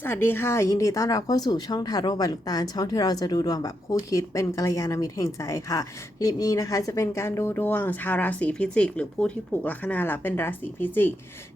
สวัสดีค่ะ ยินดีต้อนรับเข้าสู่ช่องทาโร่ใบลูกตาลช่องที่เราจะดูดวงแบบคู่คิดเป็นกัลยาณมิตรแห่งใจค่ะคลิปนี้นะคะจะเป็นการดูดวงชาวราศีพิจิก หรือผู้ที่ผูกลัคนาและเป็นราศีพิจิก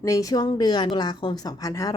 ในช่วงเดือนตุลาคม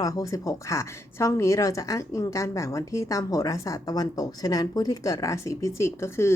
2566 ค่ะ ช่องนี้เราจะอ้างอิงการแบ่งวันที่ตามโหราศาสตร์ตะวันตก ฉะนั้นผู้ที่เกิดราศีพิจิกก็คือ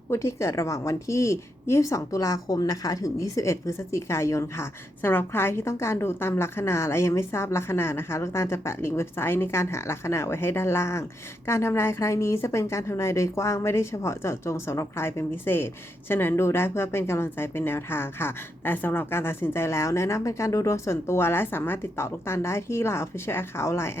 ผู้ที่เกิดระหว่างวันที่ 22 ตุลาคมนะคะ ถึง 21 พฤศจิกายนค่ะสำหรับใครที่ต้องการดูตามลัคนาและยังไม่ทราบลัคนานะคะลูกตาลจะแปะลิงก์เว็บไซต์ในการหาลัคนาไว้ให้ด้านล่าง การทำนายครั้งนี้จะเป็นการทำนายโดยกว้างไม่ได้เฉพาะเจาะจงสำหรับใครเป็นพิเศษ ฉะนั้นดูได้เพื่อเป็นกำลังใจเป็นแนวทางค่ะ แต่สำหรับการตัดสินใจแล้วแนะนำเป็นการดูดวงส่วนตัว และสามารถติดต่อลูกตาลได้ที่ Line Official Account Line แอ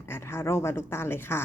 ดแอดทาโร่บายลูกตาลเลยค่ะ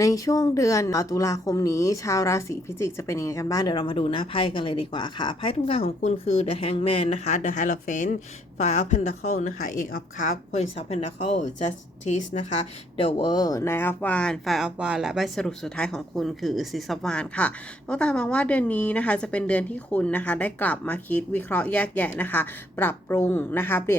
ในช่วงเดือนตุลาคมนี้ ชาวราศีพิจิกจะเป็นยังไงกันบ้างเดี๋ยวเรามาดูหน้าไพ่กันเลยดีกว่าค่ะไพ่ตรงกลางของคุณคือ The Hangman นะคะ The Hierophant Five of Pentacles นะคะ Eight of Cups Prince of Pentacles Justice นะคะ The World Nine of Wands Five of Wands และใบสรุปสุดท้ายของคุณคือ Six of Wands ค่ะลูกตามองว่าเดือนนี้นะคะจะเป็นเดือนที่คุณนะคะได้กลับมาคิดวิเคราะห์แยกแยะนะคะ ปรับปรุงนะคะ เปลี่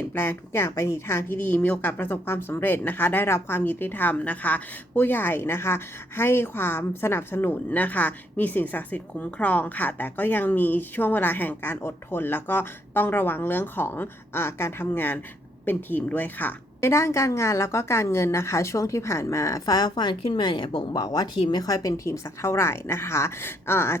ยนแปลงทุกอย่างไปในทางที่ดี มีโอกาสประสบความสำเร็จนะคะ ได้รับความยุติธรรมนะคะ ผู้ใหญ่นะคะให้ความสนับสนุนนะคะ มีสิ่งศักดิ์สิทธิ์คุ้มครองค่ะ แต่ก็ยังมีช่วงเวลาแห่งการอดทน แล้วก็ต้องระวังเรื่องของอาการทำงานเป็นทีมด้วยค่ะ ในด้านการงานแล้วก็การเงินนะคะ ช่วงที่ผ่านมาฟ้าฟานขึ้นมาเนี่ยบ่งบอกว่าทีมไม่ค่อยเป็นทีมสักเท่าไหร่นะคะอาอาจ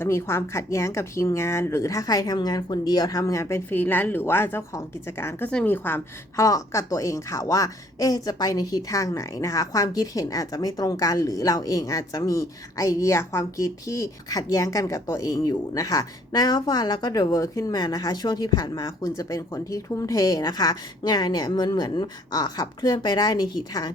จะมีความขัดแย้งกับทีมงาน หรือถ้าใครทำงานคนเดียวทำงานเป็นฟรีแลนซ์หรือว่าเจ้าของกิจการก็จะมีความทะเลาะกับตัวเองค่ะว่า เอ๊จะไปในทิศทางไหนนะคะ ความคิดเห็นอาจจะไม่ตรงกันหรือเราเองอาจจะมีไอเดียความคิดที่ขัดแย้งกันกับตัวเองอยู่นะคะนายอฟวานแล้วก็เดอะเวิร์ขึ้นมานะคะ ช่วงที่ผ่านมาคุณจะเป็นคนที่ทุ่มเทนะคะ งานเนี่ยมันเหมือนอ่าขับเคลื่อนไปได้ในทิศทาง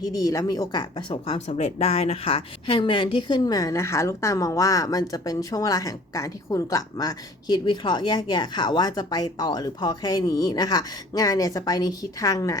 ที่ดี และมีโอกาสประสบความสำเร็จได้นะคะแฮงแมนที่ขึ้นมานะคะ ลูกตามองว่ามันจะเป็นช่วงเวลาแห่งการที่คุณกลับมา คิดวิเคราะห์แยกแยะค่ะ ว่าจะไปต่อหรือพอแค่นี้นะคะ งานเนี่ยจะไปในทิศทางไหน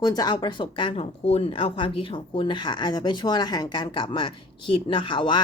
คุณจะเอาประสบการณ์ของคุณ เอาความคิดของคุณนะคะ อาจจะเป็นช่วงเวลาแห่งการกลับมาคิดนะคะว่า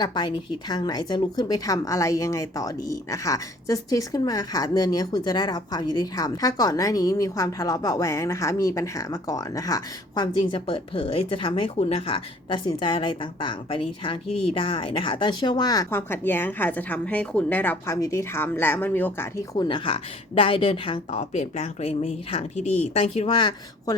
จะไปในทิศทางไหนจะลุกขึ้นไปทำอะไรยังไงต่อดีนะคะ justice ขึ้นมาค่ะ เดือนนี้คุณจะได้รับความยุติธรรม ถ้าก่อนหน้านี้มีความทะเลาะเบาะแวงนะคะ มีปัญหามาก่อนนะคะ ความจริงจะเปิดเผยจะทำให้คุณนะคะ ตัดสินใจอะไรต่างๆ ไปในทางที่ดีได้นะคะ แต่เชื่อว่าความขัดแย้งค่ะจะทำให้คุณได้รับความยุติธรรม และมันมีโอกาสที่คุณนะคะ ได้เดินทางต่อเปลี่ยนแปลงตัวเองไปในทางที่ดีแต่คิดว่าคน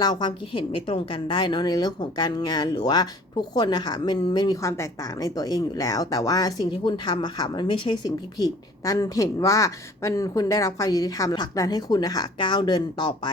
เราความคิดเห็นไม่ตรงกันได้เนาะในเรื่องของการงานหรือว่าทุกคนนะคะมันมันมีความแตกต่างในตัวเองอยู่แล้ว แต่ว่าสิ่งที่คุณทำอะค่ะ มันไม่ใช่สิ่งที่ผิด ดันเห็นว่ามันคุณได้รับความยุติธรรมผลักดันให้คุณนะคะก้าวเดินต่อไป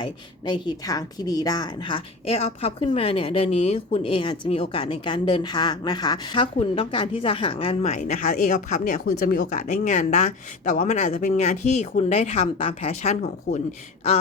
ในทิศทางที่ดีได้นะคะเอออฟคัพขึ้นมาเนี่ยเดือนนี้คุณเองอาจจะมีโอกาสในการเดินทางนะคะ ถ้าคุณต้องการที่จะหางานใหม่นะคะเอออฟคัพเนี่ยคุณจะมีโอกาสได้งานได้ แต่ว่ามันอาจจะเป็นงานที่คุณได้ทำตามแพชชั่นของคุณ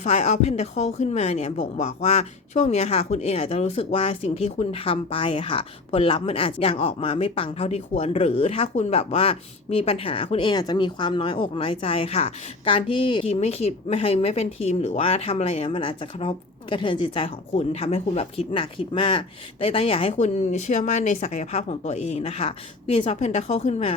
ไฟออฟเพนเดคขึ้นมาเนี่ยบ่งบอกว่าช่วงนี้ค่ะ คุณเองอาจจะรู้สึกว่าสิ่งที่คุณทำไปค่ะ ผลลัพธ์มันอาจจะยังออกมาไม่ปังเท่าที่ควร หรือถ้าคุณแบบว่ามีปัญหาคุณเองอาจจะมีความน้อยอกน้อยใจค่ะ การที่ทีมไม่คิดไม่ให้ไม่เป็นทีมหรือว่าทำอะไรเนี่ยมันอาจจะกระทบกระเทือนจิตใจของคุณทำให้คุณแบบคิดหนักคิดมาก แต่ตั้งอยากให้คุณเชื่อมั่นในศักยภาพของตัวเองนะคะ Queen of Pentacle ขึ้นมา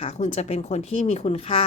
ค่ะ คุณจะเป็นคนที่มีคุณค่า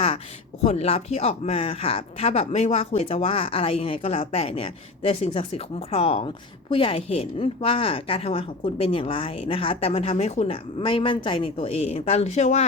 ผลลัพธ์ที่ออกมาค่ะ ถ้าแบบไม่ว่าคุณจะว่าอะไรยังไงก็แล้วแต่เนี่ย แต่สิ่งศักดิ์สิทธิ์คุ้มครอง ผู้ใหญ่เห็นว่าการทำงานของคุณเป็นอย่างไรนะคะ แต่มันทำให้คุณอะไม่มั่นใจในตัวเองแต่เชื่อว่า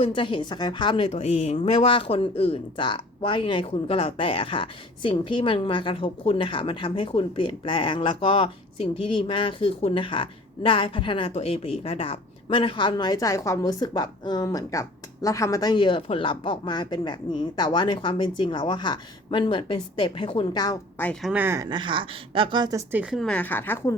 คุณจะเห็นศักยภาพในตัวเอง ไม่ว่าคนอื่นจะว่ายังไงคุณก็แล้วแต่ค่ะ สิ่งที่มันมากระทบคุณนะคะ มันทำให้คุณเปลี่ยนแปลง แล้วก็สิ่งที่ดีมากคือคุณนะคะ ได้พัฒนาตัวเองไปอีกระดับ มันความน้อยใจความรู้สึกแบบเออเหมือนกับ เราทำมาตั้งเยอะผลลัพธ์ออกมาเป็นแบบนี้ แต่ว่าในความเป็นจริงแล้วอะค่ะ มันเหมือนเป็นสเต็ปให้คุณก้าวไปข้างหน้านะคะ แล้วก็จะสติขึ้นมาค่ะ ถ้าคุณ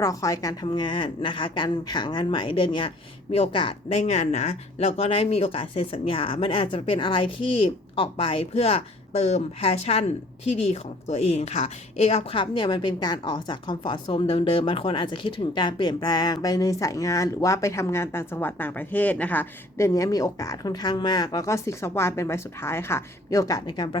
รอคอยการทำงานนะคะ การหางานใหม่เดือนนี้มีโอกาสได้งานนะแล้วก็ได้มีโอกาสเซ็นสัญญา มันอาจจะเป็นอะไรที่ ออกไปเพื่อเติมแพชชั่นที่ดีของตัวเองค่ะเออัพครัพเนี่ยมันเป็นการออกจากคอมฟอร์ทโซนเดิมๆบางคนอาจจะคิดถึงการเปลี่ยนแปลงไปในสายงาน หรือว่าไปทำงานต่างจังหวัดต่างประเทศนะคะ เดือนนี้มีโอกาสค่อนข้างมาก แล้วก็ซิกซ์วานเป็นใบสุดท้ายค่ะ มีโอกาสในการปร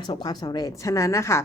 ะสบความสำเร็จ ฉะนั้นนะคะ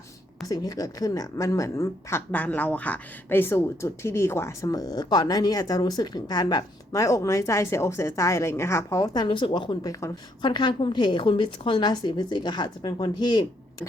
สิ่งที่เกิดขึ้นน่ะมันเหมือนผลักดันเราอะค่ะ ไปสู่จุดที่ดีกว่าเสมอ ก่อนหน้านี้อาจจะรู้สึกถึงการแบบน้อยอกน้อยใจเสียอกเสียใจอะไรอย่างเงี้ยค่ะเพราะตันรู้สึกว่าคุณเป็นคนค่อนข้างทุ่มเทคุณเป็นคนราศีพิจิกอะค่ะ จะเป็นคนที่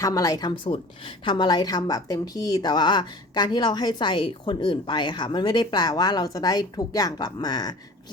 ทำอะไรทำสุดทำอะไรทำแบบเต็มที่ แต่ว่าการที่เราให้ใจคนอื่นไปค่ะ มันไม่ได้แปลว่าเราจะได้ทุกอย่างกลับมา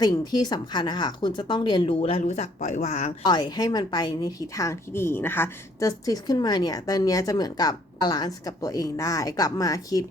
สิ่งที่สำคัญนะคะคุณจะต้องเรียนรู้และรู้จักปล่อยวาง ปล่อยให้มันไปในทิศทางที่ดีนะคะ จะคิดขึ้นมาเนี่ย ตอนนี้จะเหมือนกับบาลานซ์กับตัวเองได้ กลับมาคิด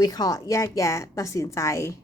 วิเคราะห์แยกแยะตัดสินใจ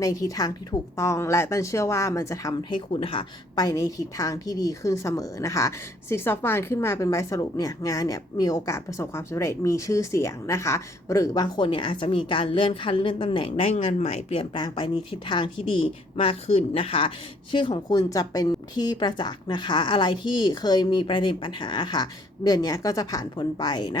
ในทิศทางที่ถูกต้อง และตันเชื่อว่ามันจะทำให้คุณนะคะไปในทิศทางที่ดีขึ้นเสมอนะคะ Six of Wands ขึ้นมาเป็นใบสรุปเนี่ยงานเนี่ยมีโอกาสประสบความสำเร็จมีชื่อเสียงนะคะ หรือบางคนเนี่ยอาจจะมีการเลื่อนขั้นเลื่อนตำแหน่งได้งานใหม่เปลี่ยนแปลงไปในทิศทางที่ดีมากขึ้นนะคะ ชื่อของคุณจะเป็นที่ประจักษ์นะคะ อะไรที่เคยมีประเด็นปัญหาค่ะ เดือนนี้ก็จะผ่านพ้นไปน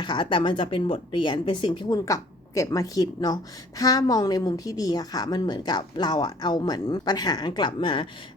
ะคะ แต่มันจะเป็นบทเรียนเป็นสิ่งที่คุณกลับ เก็บมาคิดเนาะถ้ามองในมุมที่ดีอะค่ะ มันเหมือนกับเราอะเอาเหมือนปัญหากลับมา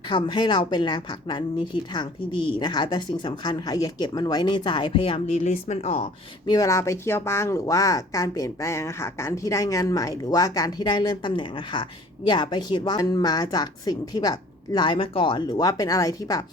ทำให้เราเป็นแรงผลักดันในทิศทางที่ดีนะคะ แต่สิ่งสำคัญค่ะ อย่าเก็บมันไว้ในใจพยายามรีลิสมันออก มีเวลาไปเที่ยวบ้างหรือว่าการเปลี่ยนแปลงอะค่ะ การที่ได้งานใหม่ หรือว่าการที่ได้เลื่อนตำแหน่งอะค่ะ อย่าไปคิดว่ามันมาจากสิ่งที่แบบร้ายมาก่อน หรือว่าเป็นอะไรที่แบบ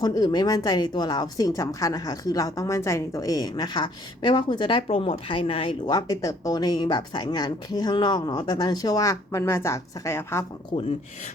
คนอื่นไม่มั่นใจในตัวเราสิ่งสำคัญนะคะคือเราต้องมั่นใจในตัวเองนะคะ ไม่ว่าคุณจะได้โปรโมทภายใน หรือว่าไปเติบโตในแบบสายงานที่ข้างนอกเนาะแต่ตันเชื่อว่ามันมาจากศักยภาพของคุณ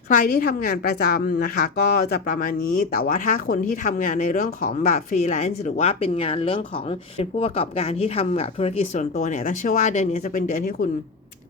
ใครที่ทำงานประจำนะคะ ก็จะประมาณนี้แต่ว่าถ้าคนที่ทำงานในเรื่องของแบบฟรีแลนซ์หรือว่าเป็นงานเรื่องของเป็นผู้ประกอบการที่ทำแบบธุรกิจส่วนตัวเนี่ยตันเชื่อว่าเดือนนี้จะเป็นเดือนที่คุณ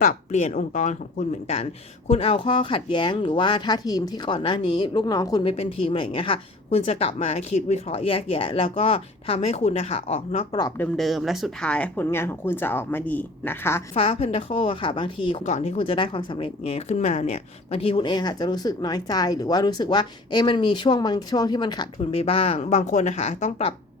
ปรับเปลี่ยนองค์กรของคุณเหมือนกัน คุณเอาข้อขัดแย้งหรือว่าถ้าทีมที่ก่อนหน้านี้ ลูกน้องคุณไม่เป็นทีมอะไรเงี้ยค่ะ คุณจะกลับมาคิดวิเคราะห์แยกแยะ แล้วก็ทำให้คุณนะคะออกนอกกรอบเดิมๆ และสุดท้ายผลงานของคุณจะออกมาดีนะคะฟ้าเพนดโคอะค่ะ บางทีก่อนที่คุณจะได้ความสำเร็จเงี้ยขึ้นมาเนี่ยบางทีคุณเองค่ะจะรู้สึกน้อยใจหรือว่ารู้สึกว่าเอ๊ะมันมีช่วงบางช่วงที่มันขาดทุนไปบ้าง บางคนนะคะต้องปรับ เ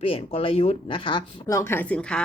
ปลี่ยนกลยุทธ์นะคะ ลองหาสินค้า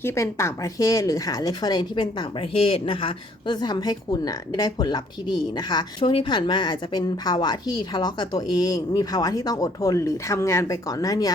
ที่เป็นต่างประเทศ หรือหา reference ที่เป็นต่างประเทศนะคะ ก็จะทำให้คุณอะได้ผลลัพธ์ที่ดีนะคะ ช่วงที่ผ่านมาอาจจะเป็นภาวะที่ทะเลาะกับตัวเอง มีภาวะที่ต้องอดทน หรือทำงานไปก่อนหน้านี้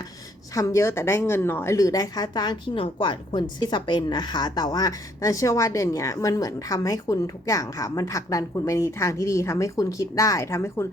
ทำเยอะแต่ได้เงินน้อย หรือได้ค่าจ้างที่น้อยกว่าควรที่จะเป็นนะคะ แต่ว่านันเชื่อว่าเดือนนี้มันเหมือนทำให้คุณทุกอย่างค่ะ มันผลักดันคุณไปในทางที่ดีทำให้คุณคิดได้ทำให้คุณ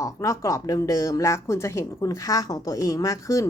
ออกนอกกรอบเดิมๆ และคุณจะเห็นคุณค่าของตัวเองมากขึ้น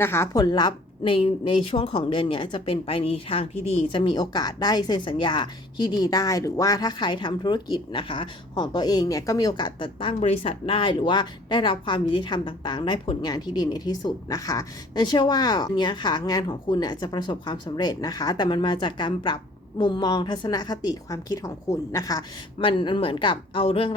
นะคะ ผลลัพธ์ในในช่วงของเดือนนี้จะเป็นไปในทางที่ดี จะมีโอกาสได้เซ็นสัญญาที่ดีได้ หรือว่าถ้าใครทำธุรกิจนะคะ ของตัวเองเนี่ยก็มีโอกาสจัดตั้งบริษัทได้ หรือว่าได้รับความยุติธรรมต่างๆ ได้ผลงานที่ดีในที่สุดนะคะนั่นเชื่อว่าอันเนี้ยค่ะงานของคุณเนี่ยจะประสบความสำเร็จนะคะ แต่มันมาจากการปรับ มุมมองทัศนคติความคิดของคุณนะคะมันมันเหมือนกับเอาเรื่อง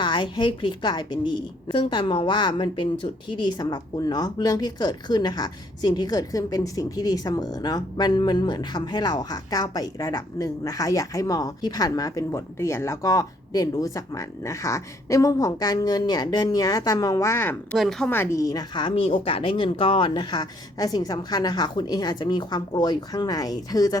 ร้ายให้พลิกกลายเป็นดี ซึ่งแต่มองว่ามันเป็นจุดที่ดีสำหรับคุณเนาะเรื่องที่เกิดขึ้นนะคะ สิ่งที่เกิดขึ้นเป็นสิ่งที่ดีเสมอเนาะมันมันเหมือนทำให้เราค่ะก้าวไปอีกระดับหนึ่งนะคะ อยากให้มองที่ผ่านมาเป็นบทเรียนแล้วก็เรียนรู้จากมันนะคะ ในมุมของการเงินเนี่ยเดือนนี้ต่มองว่าเงินเข้ามาดีนะคะ มีโอกาสได้เงินก้อนนะคะ แต่สิ่งสำคัญนะคะ คุณเองอาจจะมีความกลัวอยู่ข้างในเธอจะ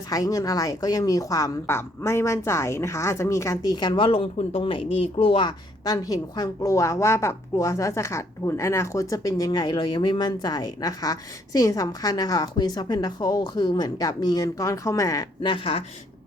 ใช้เงินอะไรก็ยังมีความแบบไม่มั่นใจนะคะ อาจจะมีการตีกันว่าลงทุนตรงไหนดีกลัวตันเห็นความกลัวว่าแบบกลัวว่าจะขาดทุนอนาคตจะเป็นยังไงเรายังไม่มั่นใจนะคะ สิ่งสำคัญนะคะ Queen of Pentacles คือเหมือนกับมีเงินก้อนเข้ามานะคะ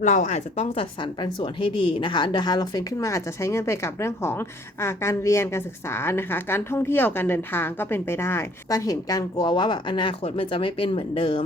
เราอาจจะต้องจัดสรรปันส่วนให้ดีนะคะ The Hierophant ขึ้นมาอาจจะใช้เงินไปกับเรื่องของอการเรียนการศึกษานะคะ การท่องเที่ยวการเดินทางก็เป็นไปได้แต่เห็นการกลัวว่าแบบอนาคตมันจะไม่เป็นเหมือนเดิม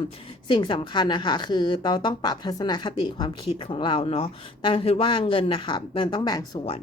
สิ่งสำคัญนะคะ คือเราต้องปรับทัศนคติความคิดของเราเนาะแต่คิดว่าเงินนะคะมันต้องแบ่งส่วน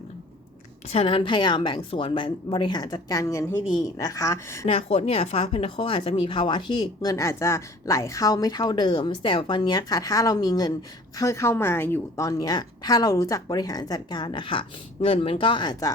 ฉะนั้นพยายามแบ่งส่วนบริหารจัดการเงินให้ดีนะคะอนาคตเนี่ยฟ้าเพนโคอาจจะมีภาวะที่เงินอาจจะไหลเข้าไม่เท่าเดิม แต่วันนี้ค่ะถ้าเรามีเงินเข้าเข้ามาอยู่ตอนนี้ถ้าเรารู้จักบริหารจัดการนะคะเงินมันก็อาจจะ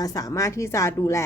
าสามารถที่จะดูแล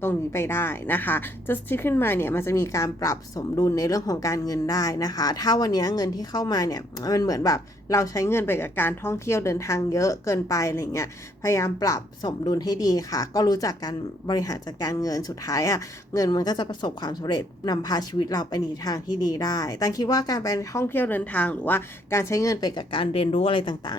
ตรงนี้ไปได้นะคะจะที่ขึ้นมาเนี่ยมันจะมีการปรับสมดุลในเรื่องของการเงินได้นะคะ ถ้าวันนี้เงินที่เข้ามาเนี่ยมันเหมือนแบบเราใช้เงินไปกับการท่องเที่ยวเดินทางเยอะเกินไปอะไรเงี้ยพยายามปรับสมดุลให้ดีค่ะ ก็รู้จักการบริหารจัดการเงินสุดท้ายอะ่ะเงินมันก็จะประสบความสำเร็จนำพาชีวิตเราไปในทางที่ดีได้แต่คิดว่าการไปท่องเที่ยวเดินทางหรือว่าการใช้เงินไปกับการเรียนรู้อะไรต่าง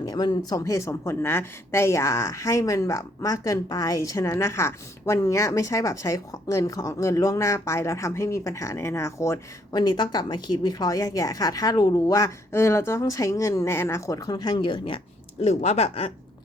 ๆเนี่ยมันสมเหตุสมผลนะ แต่อย่าให้มันแบบมากเกินไป ฉะนั้นนะคะวันนี้ไม่ใช่แบบใช้เงินของเงินล่วงหน้าไป แล้วทำให้มีปัญหาในอนาคต วันนี้ต้องกลับมาคิดวิเคราะห์แยกแยะค่ะ ถ้ารู้รู้ว่าเออเราจะต้องใช้เงินในอนาคตค่อนข้างเยอะเนี่ยหรือว่าแบบ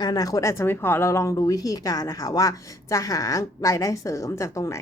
อนาคตอาจจะไม่พอเราลองดูวิธีการนะคะว่าจะหารายได้เสริมจากตรงไหน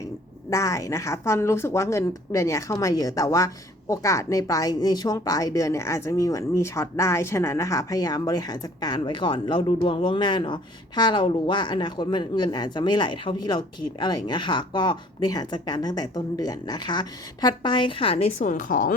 ได้นะคะ ตอนรู้สึกว่าเงินเดือนนี้เข้ามาเยอะแต่ว่า โอกาสในปลายในช่วงปลายเดือนเนี่ยอาจจะมีเหมือนมีช็อตได้ฉะนั้นนะคะ พยายามบริหารจัดการไว้ก่อน เราดูดวงล่วงหน้าเนาะถ้าเรารู้ว่าอนาคตมันเงินอาจจะไม่ไหลเท่าที่เราคิดอะไรเงี้ยค่ะ ก็บริหารจัดการตั้งแต่ต้นเดือนนะคะ ถัดไปค่ะในส่วนของ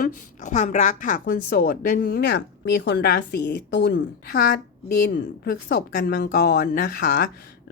ความรักค่ะคนโสด เดือนนี้เนี่ยมีคนราศีตุลธาตุดินพฤกษภกันมังกรนะคะ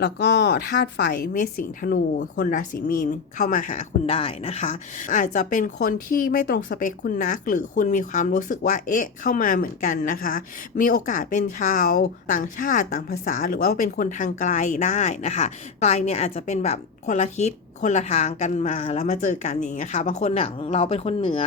แล้วก็ธาตุไฟเมษสิงธนู คนราศีมีนเข้ามาหาคุณได้นะคะ อาจจะเป็นคนที่ไม่ตรงสเปคคุณนัก หรือคุณมีความรู้สึกว่าเอ๊ะเข้ามาเหมือนกันนะคะ มีโอกาสเป็นชาวต่างชาติต่างภาษา หรือว่าเป็นคนทางไกลได้นะคะไกลเนี่ยอาจจะเป็นแบบคนละทิศคนละทางกันมาแล้วมาเจอกันอย่างเงี้ยค่ะบางคนอย่างเราเป็นคนเหนือ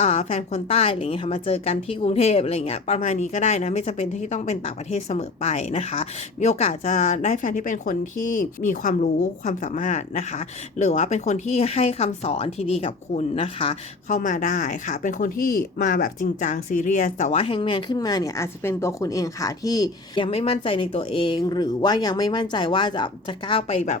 แฟนคนใต้อะไรเงี้ยค่ะมาเจอกันที่กรุงเทพอะไรเงี้ยประมาณนี้ก็ได้นะไม่จำเป็นที่ต้องเป็นต่างประเทศเสมอไปนะคะ มีโอกาสจะได้แฟนที่เป็นคนที่มีความรู้ความสามารถนะคะ หรือว่าเป็นคนที่ให้คำสอนที่ดีกับคุณนะคะ เข้ามาได้ค่ะ เป็นคนที่มาแบบจริงจังซีเรียสแต่ว่าแฮงแมนขึ้นมาเนี่ยอาจจะเป็นตัวคุณเองค่ะที่ยังไม่มั่นใจในตัวเอง หรือว่ายังไม่มั่นใจว่าจะจะก้าวไปแบบ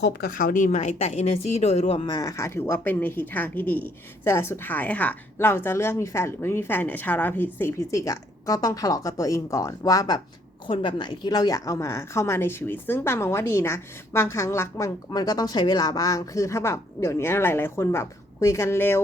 คบกับเขาดีไหมแต่ energy โดยรวมมาค่ะ ถือว่าเป็นในทิศทางที่ดีแต่สุดท้ายค่ะเราจะเลือกมีแฟนหรือไม่มีแฟนเนี่ยชาวราศีพิจิกอะก็ต้องทะเลาะกับตัวเองก่อนว่าแบบคนแบบไหนที่เราอยากเอามาเข้ามาในชีวิต ซึ่งตามมองว่าดีนะ บางครั้งรักบางมันก็ต้องใช้เวลาบ้าง คือถ้าแบบเดี๋ยวนี้หลาย ๆ คนแบบคุยกันเร็ว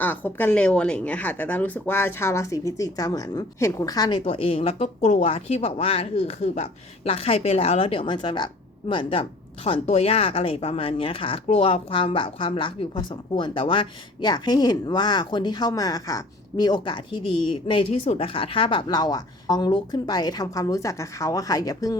อ่าคบกันเร็วอะไรอย่างเงี้ยค่ะ แต่ตารู้สึกว่าชาวราศีพิจิกจะเหมือนเห็นคุณค่าในตัวเอง แล้วก็กลัวที่แบบว่าคือคือแบบรักใครไปแล้วแล้วเดี๋ยวมันจะแบบเหมือนแบบ ถอนตัวยากอะไรประมาณนี้ค่ะ กลัวความแบบความรักอยู่พอสมควร แต่ว่าอยากให้เห็นว่าคนที่เข้ามาค่ะ มีโอกาสที่ดีในที่สุดนะคะถ้าแบบเราอะลองลุกขึ้นไปทำความรู้จักกับเขาอะค่ะอย่าเพิ่ง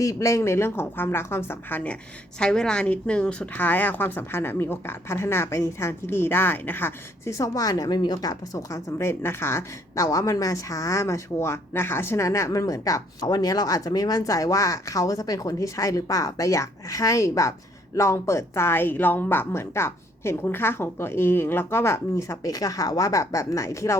รีบเร่งในเรื่องของความรักความสัมพันธ์เนี่ยใช้เวลานิดนึงสุดท้ายอะความสัมพันธ์อะมีโอกาสพัฒนาไปในทางที่ดีได้นะคะซิซอวานเนี่ยมันมีโอกาสประสบความสำเร็จนะคะ แต่ว่ามันมาช้ามาชัวร์นะคะฉะนั้นอะมันเหมือนกับวันนี้เราอาจจะไม่มั่นใจว่าเขาจะเป็นคนที่ใช่หรือเปล่า แต่อยากให้แบบลองเปิดใจลองแบบเหมือนกับ เห็นคุณค่าของตัวเอง แล้วก็แบบมีสเปคอะค่ะว่าแบบแบบไหนที่เรา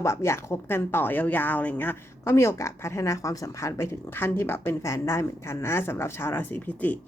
แบบอยากคบกันต่อยาวๆอะไรเงี้ยก็มีโอกาสพัฒนาความสัมพันธ์ไปถึงขั้นที่แบบเป็นแฟนได้เหมือนกันนะสำหรับชาวราศีพิจิก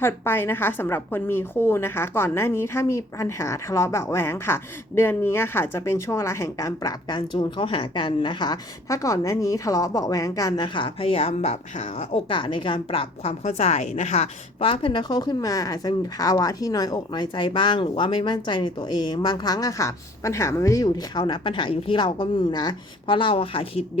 ถัดไปนะคะสำหรับคนมีคู่นะคะ ก่อนหน้านี้ถ้ามีปัญหาทะเลาะเบาแหวงค่ะ เดือนนี้ค่ะ จะเป็นช่วงเวลาแห่งการปรับการจูนเข้าหากันนะคะ ถ้าก่อนหน้านี้ทะเลาะเบาแหวงกันนะคะ พยายามแบบหาโอกาสในการปรับความเข้าใจนะคะว่าเพนนัคเขึ้นมาอาจจะมีภาวะที่น้อยอกน้อยใจบ้าง หรือว่าไม่มั่นใจในตัวเอง บางครั้งอะค่ะ ปัญหามันไม่ได้อยู่ที่เขานะ ปัญหาอยู่ที่เราก็มีนะ เพราะเราอะค่ะคิดเ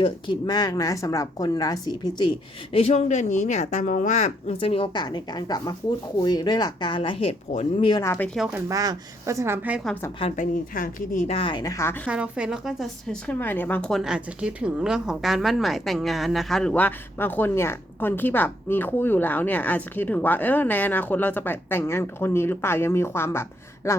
ยอะคิดมากนะสำหรับคนราศีพิจิกในช่วงเดือนนี้เนี่ยแต่มองว่าจะมีโอกาสในการกลับมาพูดคุยด้วยหลักการและเหตุผล มีเวลาไปเที่ยวกันบ้าง ก็จะทำให้ความสัมพันธ์ไปในทางที่ดีได้นะคะคาร์ลเฟนแล้วก็จะขึ้นมาเนี่ยบางคนอาจจะคิดถึงเรื่องของการมั่นหมายแต่งงานนะคะ หรือว่าบางคนเนี่ย คนที่แบบมีคู่อยู่แล้วเนี่ย อาจจะคิดถึงว่า เออในอนาคตเราจะไปแต่งงานกับคนนี้หรือเปล่ายังมีความแบบลั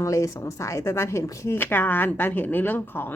งเลสงสัย แต่ตานเห็นพิธีการตานเห็นในเรื่องของ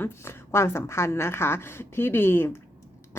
ความสัมพันธ์นะคะ ที่ดี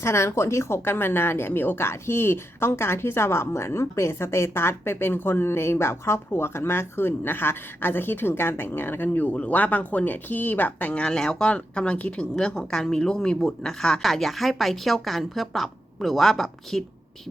ฉะนั้นคนที่คบกันมานานเนี่ยมีโอกาสที่ต้องการที่จะแบบเหมือนเปลี่ยนสเตตัสไปเป็นคนในแบบครอบครัวกันมากขึ้นนะคะ อาจจะคิดถึงการแต่งงานกันอยู่ หรือว่าบางคนเนี่ยที่แบบแต่งงานแล้วก็กำลังคิดถึงเรื่องของการมีลูกมีบุตรนะคะอาจอยากให้ไปเที่ยวกันเพื่อปรับหรือว่าแบบคิด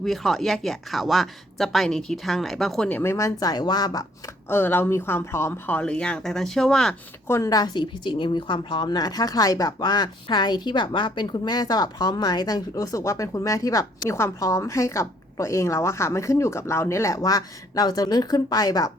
วิเคราะห์แยกแยะค่ะว่าจะไปในทิศทางไหน บางคนเนี่ยไม่มั่นใจว่าแบบเออเรามีความพร้อมพอหรือยัง แต่ตันเชื่อว่าคนราศีพิจิกเนี่ยมีความพร้อมนะ ถ้าใครแบบว่าใครที่แบบว่าเป็นคุณแม่จะแบบพร้อมไหมตันรู้สึกว่าเป็นคุณแม่ที่แบบมีความพร้อมให้กับตัวเองแล้วอะค่ะ มันขึ้นอยู่กับเราเนี่ยแหละว่า เราจะเลื่อนขึ้นไปแบบ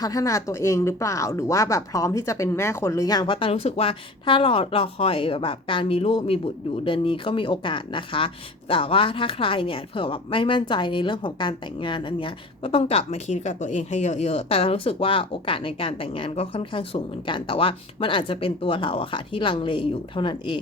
พัฒนาตัวเองหรือเปล่า หรือว่าแบบพร้อมที่จะเป็นแม่คนหรือยังเพราะตันรู้สึกว่าถ้ารอรอคอยแบบการมีลูกมีบุตรอยู่เดือนนี้ก็มีโอกาสนะคะ แต่ว่าถ้าใครเนี่ยเผื่อแบบไม่มั่นใจในเรื่องของการแต่งงานอันเนี้ยก็ต้องกลับมาคิดกับตัวเองให้เยอะๆ แต่เรารู้สึกว่าโอกาสในการแต่งงานก็ค่อนข้างสูงเหมือนกัน แต่ว่ามันอาจจะเป็นตัวเราอะค่ะที่ลังเลอยู่เท่านั้นเอง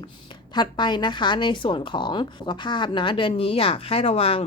ถัดไปนะคะในส่วนของสุขภาพนะ เดือนนี้อยากให้ระวัง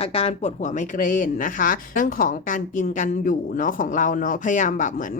อาการปวดหัวไมเกรนนะคะ เรื่องของการกินกันอยู่เนาะของเราเนาะพยายามแบบเหมือน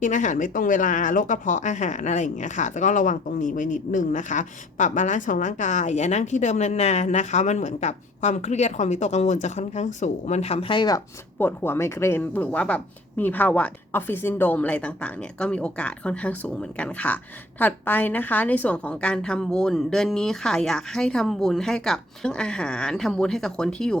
กินอาหารไม่ตรงเวลาโรคกระเพาะอาหารอะไรอย่างเงี้ยค่ะแต่ก็ระวังตรงนี้ไว้นิดนึงนะคะ ปรับบาลานซ์ของร่างกายอย่านั่งที่เดิมนานๆนะคะ มันเหมือนกับ ความเครียดความวิตกกังวลจะค่อนข้างสูง มันทำให้แบบปวดหัวไมเกรน หรือว่าแบบมีภาวะออฟฟิศซินโดมอะไรต่างๆเนี่ยก็มีโอกาสค่อนข้างสูงเหมือนกันค่ะ ถัดไปนะคะในส่วนของการทำบุญ เดือนนี้ค่ะอยากให้ทำบุญให้กับเรื่องอาหารทำบุญให้กับคนที่อยู่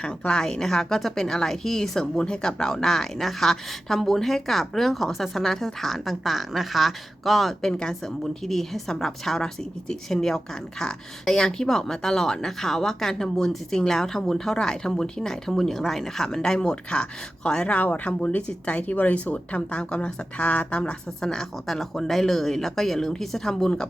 ห่างไกลนะคะ ก็จะเป็นอะไรที่เสริมบุญให้กับเราได้นะคะทำบุญให้กับเรื่องของศาสนาสฐานต่างๆนะคะ ก็เป็นการเสริมบุญที่ดีให้สำหรับชาวราศีพิจิกเช่นเดียวกันค่ะแต่อย่างที่บอกมาตลอดนะคะ ว่าการทำบุญจริงๆแล้วทำบุญเท่าไหร่ทำบุญที่ไหนทำบุญอย่างไรนะคะ มันได้หมดค่ะ ขอให้เราอะทำบุญด้วยจิตใจที่บริสุทธิ์ทำตามกำลังศรัทธาตามหลักศาสนาของแต่ละคนได้เลย แล้วก็อย่าลืมที่จะทำบุญกับ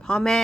พ่อแม่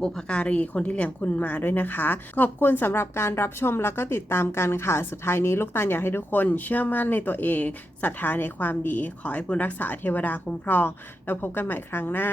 บุพการีคนที่เลี้ยงคุณมาด้วยนะคะ ขอบคุณสำหรับการรับชมแล้วก็ติดตามกันค่ะ สุดท้ายนี้ลูกตาลอยากให้ทุกคนเชื่อมั่นในตัวเองศรัทธาในความดี ขอให้บุญรักษาเทวดาคุ้มครอง แล้วพบกันใหม่ครั้งหน้า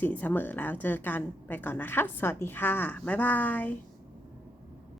สินเสมอแล้วเจอกันไปก่อนนะคะ สวัสดีค่ะ บ๊ายบาย